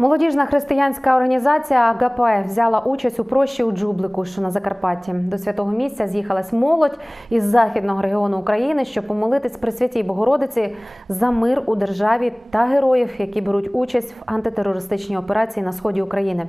Молодіжна християнська організація АГП взяла участь у прощі у Джублику, що на Закарпатті. До святого місця з'їхалась молодь із західного регіону України, щоб помолитись при святій Богородиці за мир у державі та героїв, які беруть участь в антитерористичній операції на сході України.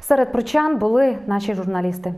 Серед прочан були наші журналісти.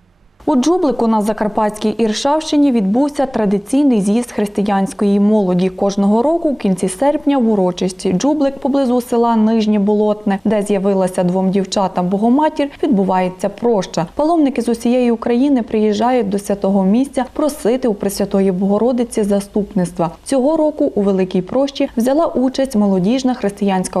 У Джублику на Закарпатській Іршавщині відбувся традиційний з'їзд християнської молоді. Кожного року, в кінці серпня, в урочисті Джублик поблизу села Нижнє Болотне, де з'явилася двом дівчатам Богоматір, відбувається проща. Паломники з усієї України приїжджають до святого місця просити у Пресвятої Богородиці заступництва. Цього року у Великій прощі взяла участь молодіжна християнська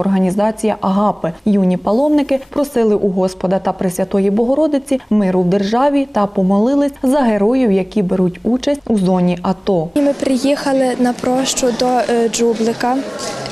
організація Агапи. Юні паломники просили у Господа та Пресвятої Богородиці миру в державі та помолились за героїв, які беруть участь у зоні АТО. Ми приїхали на прощу до е, Джублика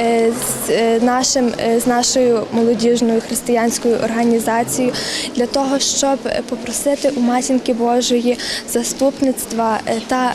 е, з е, нашим з нашою молодіжною християнською організацією для того, щоб попросити у матінки Божої заступництва та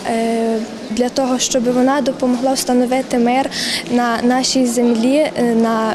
для того, щоб вона допомогла встановити мир на нашій землі. на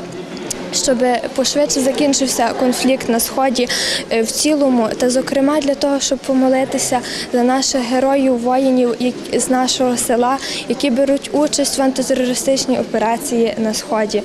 щоб пошвидше закінчився конфлікт на сході е, в цілому, та зокрема для того, щоб помолитися за наших героїв, воїнів з нашого села, які беруть участь в антитерористичній операції на сході.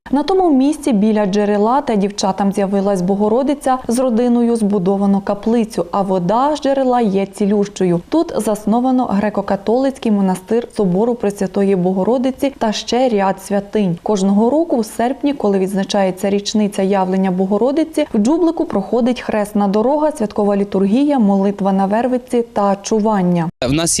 На тому місці біля джерела та дівчатам з'явилась Богородиця з родиною збудовано каплицю, а вода з джерела є цілющою. Тут засновано греко-католицький монастир собору Пресвятої Богородиці та ще ряд святинь. Кожного року, у серпні, коли відзначається річниця явлення Богородиці, в Джублику проходить хресна дорога, святкова літургія, молитва на вервиці та чування. В нас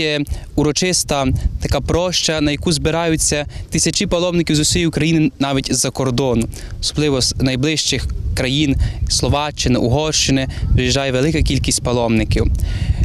є урочиста така проща, на яку збираються тисячі паломників з усієї України, навіть з-за кордону, особливо з найближчих країн Словаччини, Угорщини, приїжджає велика кількість паломників.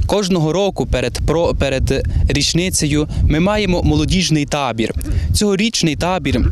Кожного року перед, про, перед річницею ми маємо молодіжний табір. Цьогорічний табір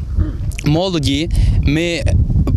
молоді ми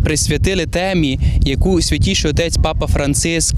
присвятили темі, яку святіший отець Папа Франциск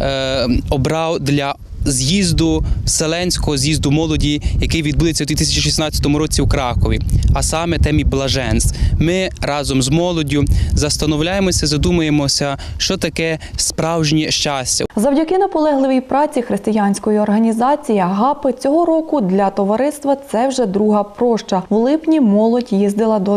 е, обрав для з'їзду вселенського з'їзду молоді, який відбудеться у 2016 році у Кракові, а саме темі блаженств. Ми разом з молоддю застановляємося, задумуємося, що таке справжнє щастя. Завдяки наполегливій праці християнської організації Агапи цього року для товариства це вже друга проща. У липні молодь їздила до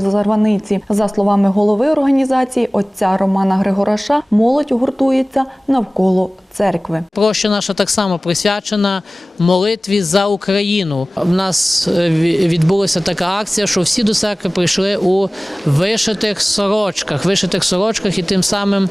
Зарваниці. За словами голови організації отця Романа Григораша, молодь гуртується навколо церкви. Проща наша так само присвячена молитві за Україну. У нас е, відбулася така акція, що всі до церкви прийшли у вишитих сорочках, вишитих сорочках, і тим самим,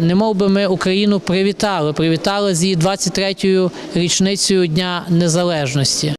не мов би ми Україну привітали, привітали з її 23-ю річницею Дня Незалежності.